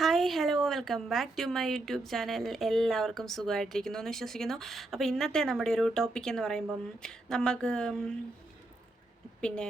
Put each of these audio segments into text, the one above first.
Hi hello welcome back to my YouTube channel എല്ലാവർക്കും സുഖമായിട്ടിരിക്കുന്നു എന്ന് വിശ്വസിക്കുന്നു. അപ്പോൾ ഇന്നത്തെ നമ്മുടെ ഒരു ടോപ്പിക് എന്ന് പറയുമ്പം നമുക്ക് പിന്നെ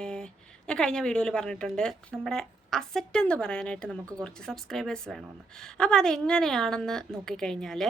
ഞാൻ കഴിഞ്ഞ വീഡിയോയിൽ പറഞ്ഞിട്ടുണ്ട് നമ്മുടെ അസറ്റ് എന്ന് പറയാനായിട്ട് നമുക്ക് കുറച്ച് സബ്സ്ക്രൈബേഴ്സ് വേണമെന്ന് അപ്പോൾ അതെങ്ങനെയാണെന്ന് നോക്കിക്കഴിഞ്ഞാൽ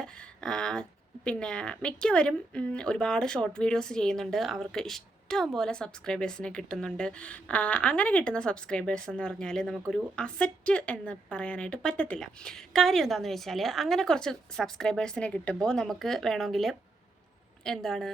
പിന്നെ മിക്കവരും ഒരുപാട് ഷോർട്ട് വീഡിയോസ് ചെയ്യുന്നുണ്ട്. അവർക്ക് ഇഷ്ടം ഇഷ്ടം പോലെ സബ്സ്ക്രൈബേഴ്സിനെ കിട്ടുന്നുണ്ട്. അങ്ങനെ കിട്ടുന്ന സബ്സ്ക്രൈബേഴ്സ് എന്ന് പറഞ്ഞാൽ നമുക്കൊരു അസറ്റ് എന്ന് പറയാനായിട്ട് പറ്റത്തില്ല. കാര്യം എന്താണെന്ന് വെച്ചാൽ അങ്ങനെ കുറച്ച് സബ്സ്ക്രൈബേഴ്സിനെ കിട്ടുമ്പോൾ നമുക്ക് വേണമെങ്കിൽ എന്താണ്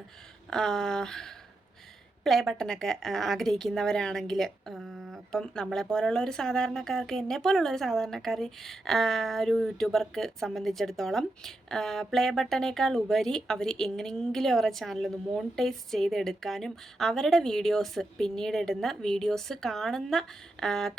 പ്ലേ ബട്ടണൊക്കെ ആഗ്രഹിക്കുന്നവരാണെങ്കിൽ അപ്പം നമ്മളെപ്പോലുള്ള ഒരു സാധാരണക്കാർക്ക് എന്നെ പോലുള്ള ഒരു സാധാരണക്കാർ ഒരു യൂട്യൂബർക്ക് സംബന്ധിച്ചിടത്തോളം പ്ലേ ബട്ടണേക്കാൾ ഉപരി അവർ എങ്ങനെയെങ്കിലും അവരുടെ ചാനലൊന്ന് മോണിറ്റൈസ് ചെയ്തെടുക്കാനും അവരുടെ വീഡിയോസ് പിന്നീട് ഇടുന്ന വീഡിയോസ് കാണുന്ന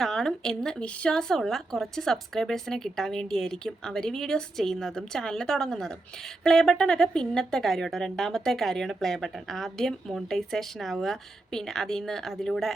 കാണും എന്ന് വിശ്വാസമുള്ള കുറച്ച് സബ്സ്ക്രൈബേഴ്സിനെ കിട്ടാൻ വേണ്ടിയായിരിക്കും അവർ വീഡിയോസ് ചെയ്യുന്നതും ചാനൽ തുടങ്ങുന്നതും. പ്ലേ ബട്ടണൊക്കെ പിന്നത്തെ കാര്യം കേട്ടോ. രണ്ടാമത്തെ കാര്യമാണ് പ്ലേ ബട്ടൺ. ആദ്യം മോണിറ്റൈസേഷൻ ആവുക. പിന്നെ അതിൽ നിന്ന് അതിലൂടെ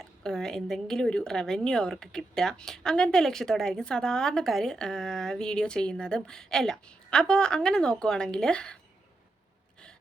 എന്തെങ്കിലും ഒരു റവന്യൂ അവർക്ക് കിട്ടുക. അങ്ങനത്തെ ലക്ഷ്യത്തോടായിരിക്കും സാധാരണക്കാർ വീഡിയോ ചെയ്യുന്നതും എല്ലാം. അപ്പോൾ അങ്ങനെ നോക്കുവാണെങ്കിൽ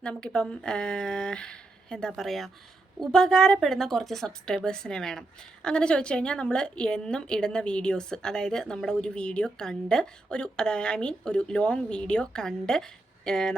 നമുക്കിപ്പം എന്താ പറയുക ഉപകാരപ്പെടുന്ന കുറച്ച് സബ്സ്ക്രൈബേഴ്സിനെ വേണം. അങ്ങനെ ചോദിച്ചു കഴിഞ്ഞാൽ നമ്മൾ എന്നും ഇടുന്ന വീഡിയോസ് അതായത് നമ്മുടെ ഒരു വീഡിയോ കണ്ട് ഒരു ഐ മീൻ ഒരു ലോങ് വീഡിയോ കണ്ട്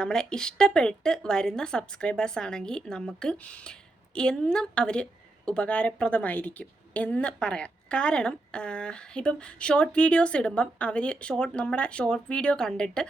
നമ്മളെ ഇഷ്ടപ്പെട്ട് വരുന്ന സബ്സ്ക്രൈബേഴ്സ് ആണെങ്കിൽ നമുക്ക് എന്നും അവർ ഉപകാരപ്രദമായിരിക്കും. എന്ന് പറയാം. കാരണം ഇപ്പം ഷോർട്ട് വീഡിയോസ് ഇടുമ്പം അവർ ഷോർട്ട് നമ്മുടെ ഷോർട്ട് വീഡിയോ കണ്ടിട്ട്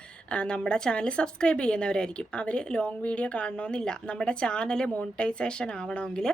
നമ്മുടെ ചാനൽ സബ്സ്ക്രൈബ് ചെയ്യുന്നവരായിരിക്കും. അവർ ലോങ് വീഡിയോ കാണണമെന്നില്ല നമ്മുടെ ചാനൽ മോണിറ്റൈസേഷൻ ആവണമെങ്കിൽ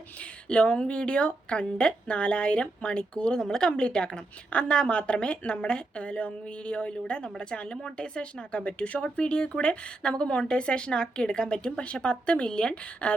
ലോങ് വീഡിയോ കണ്ട് നാലായിരം മണിക്കൂർ നമ്മൾ കംപ്ലീറ്റ് ആക്കണം. എന്നാൽ മാത്രമേ നമ്മുടെ ലോങ് വീഡിയോയിലൂടെ നമ്മുടെ ചാനൽ മോണിറ്റൈസേഷൻ ആക്കാൻ പറ്റൂ. ഷോർട്ട് വീഡിയോയിൽ കൂടെ നമുക്ക് മോണിറ്റൈസേഷൻ ആക്കി എടുക്കാൻ പറ്റും. പക്ഷെ പത്ത് മില്യൺ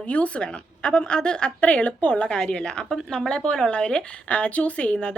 വ്യൂസ് വേണം. അപ്പം അത് അത്ര എളുപ്പമുള്ള കാര്യമല്ല. അപ്പം നമ്മളെ പോലുള്ളവർ ചൂസ് ചെയ്യുന്നത്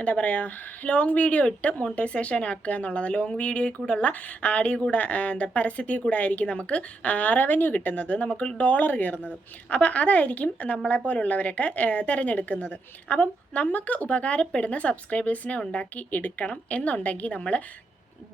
എന്താ പറയുക ലോങ് വീഡിയോ ഇട്ട് മോണിറ്റൈസേഷൻ ആക്കുക എന്നുള്ളത്. ലോങ് വീഡിയോയിൽ കൂടെയുള്ള ആഡിയിൽ കൂടെ എന്താ പരസ്യത്തിൽ കൂടെ ആയിരിക്കും നമുക്ക് റവന്യൂ കിട്ടുന്നത്. നമുക്ക് ഡോളർ കയറുന്നത്. അപ്പോൾ അതായിരിക്കും നമ്മളെ പോലുള്ളവരൊക്കെ തിരഞ്ഞെടുക്കുന്നത്. അപ്പം നമുക്ക് ഉപകാരപ്പെടുന്ന സബ്സ്ക്രൈബേഴ്സിനെ ഉണ്ടാക്കി എടുക്കണം എന്നുണ്ടെങ്കിൽ നമ്മൾ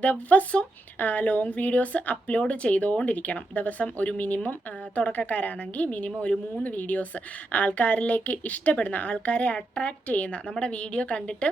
ദിവസം ലോങ് വീഡിയോസ് അപ്ലോഡ് ചെയ്തുകൊണ്ടിരിക്കണം. ദിവസം ഒരു മിനിമം തുടക്കക്കാരാണെങ്കിൽ മിനിമം ഒരു മൂന്ന് വീഡിയോസ് ആൾക്കാരിലേക്ക് ഇഷ്ടപ്പെടുന്ന ആൾക്കാരെ അട്രാക്റ്റ് ചെയ്യുന്ന നമ്മുടെ വീഡിയോ കണ്ടിട്ട്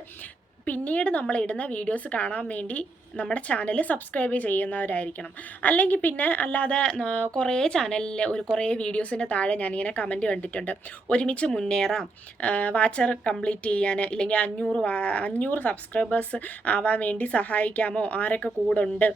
പിന്നീട് നമ്മൾ ഇടുന്ന വീഡിയോസ് കാണാൻ വേണ്ടി നമ്മുടെ ചാനൽ സബ്സ്ക്രൈബ് ചെയ്യുന്നവരായിരിക്കണം. അല്ലെങ്കിൽ പിന്നെ അല്ലാതെ കുറേ ചാനലിൽ ഒരു കുറേ വീഡിയോസിന്റെ താഴെ ഞാനിങ്ങനെ കമന്റ് കണ്ടിട്ടുണ്ട്. ഒരുമിച്ച് മുന്നേറാം. വാച്ചർ കംപ്ലീറ്റ് ചെയ്യാൻ ഇല്ലെങ്കിൽ അഞ്ഞൂറ് അഞ്ഞൂറ് സബ്സ്ക്രൈബേഴ്സ് ആവാൻ വേണ്ടി സഹായിക്കാമോ? ആരൊക്കെ കൂടെ ഉണ്ട്?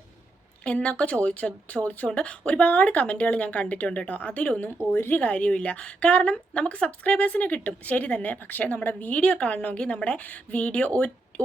എന്നൊക്കെ ചോദിച്ച ചോദിച്ചുകൊണ്ട് ഒരുപാട് കമന്റുകൾ ഞാൻ കണ്ടിട്ടുണ്ട് കേട്ടോ അതിലൊന്നും ഒരു കാര്യവുമില്ല. കാരണം നമുക്ക് സബ്സ്ക്രൈബേഴ്സിന് കിട്ടും. ശരി തന്നെ. പക്ഷേ നമ്മുടെ വീഡിയോ കാണണമെങ്കിൽ നമ്മുടെ വീഡിയോ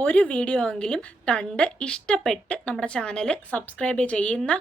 ഒരു വീഡിയോ എങ്കിലും കണ്ട് ഇഷ്ടപ്പെട്ട് നമ്മുടെ ചാനൽ സബ്സ്ക്രൈബ് ചെയ്യുന്ന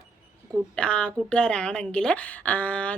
കൂട്ടുകാരാണെങ്കിൽ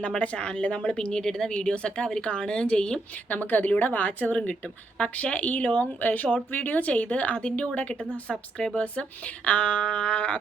നമ്മുടെ ചാനൽ നമ്മൾ പിന്നീട് ഇടുന്ന വീഡിയോസൊക്കെ അവർ കാണുകയും ചെയ്യും. നമുക്ക് അതിലൂടെ വാച്ച് അവറും കിട്ടും. പക്ഷേ ഈ ലോങ് ഷോർട്ട് വീഡിയോ ചെയ്ത് അതിന്റെ കൂടെ കിട്ടുന്ന സബ്സ്ക്രൈബേഴ്സ്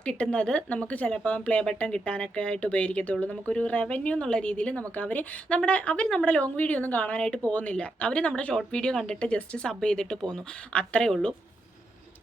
കിട്ടുന്നത് നമുക്ക് ചിലപ്പോൾ പ്ലേ ബട്ടൺ കിട്ടാനൊക്കെ ആയിട്ട് ഉപയോഗിക്കത്തുള്ളൂ. നമുക്കൊരു റവന്യൂ എന്നുള്ള രീതിയിൽ നമുക്ക് അവർ നമ്മുടെ അവർ നമ്മുടെ ലോങ് വീഡിയോ ഒന്നും കാണാനായിട്ട് പോകുന്നില്ല. അവർ നമ്മുടെ ഷോർട്ട് വീഡിയോ കണ്ടിട്ട് ജസ്റ്റ് സബ് ചെയ്തിട്ട് പോകുന്നു അത്രേ ഉള്ളൂ.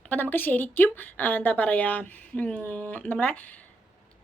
അപ്പോൾ നമുക്ക് ശരിക്കും എന്താ പറയുക നമ്മളെ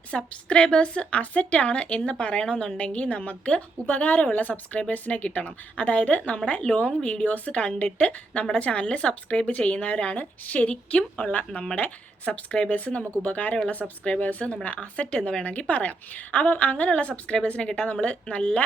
സബ്സ്ക്രൈബേഴ്സ് അസറ്റാണ് എന്ന് പറയണമെന്നുണ്ടെങ്കിൽ നമുക്ക് ഉപകാരമുള്ള സബ്സ്ക്രൈബേഴ്സിനെ കിട്ടണം. അതായത് നമ്മുടെ ലോങ് വീഡിയോസ് കണ്ടിട്ട് നമ്മുടെ ചാനൽ സബ്സ്ക്രൈബ് ചെയ്യുന്നവരാണ് ശരിക്കും ഉള്ള നമ്മുടെ സബ്സ്ക്രൈബേഴ്സ് നമുക്ക് ഉപകാരമുള്ള സബ്സ്ക്രൈബേഴ്സ് നമ്മുടെ അസറ്റ് എന്ന് വേണമെങ്കിൽ പറയാം. അപ്പം അങ്ങനെയുള്ള സബ്സ്ക്രൈബേഴ്സിനെ കിട്ടാൻ നമ്മൾ നല്ല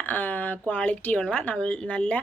ക്വാളിറ്റിയുള്ള നല്ല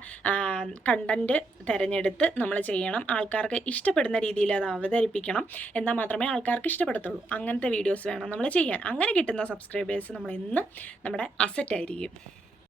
കണ്ടന്റ് തിരഞ്ഞെടുത്ത് നമ്മൾ ചെയ്യണം. ആൾക്കാർക്ക് ഇഷ്ടപ്പെടുന്ന രീതിയിൽ അത് അവതരിപ്പിക്കണം. എന്നാൽ മാത്രമേ ആൾക്കാർക്ക് ഇഷ്ടപ്പെടത്തുള്ളൂ. അങ്ങനത്തെ വീഡിയോസ് വേണം നമ്മൾ ചെയ്യാൻ. അങ്ങനെ കിട്ടുന്ന സബ്സ്ക്രൈബേഴ്സ് നമ്മൾ എന്നും നമ്മുടെ അസറ്റ് ആയിരിക്കും.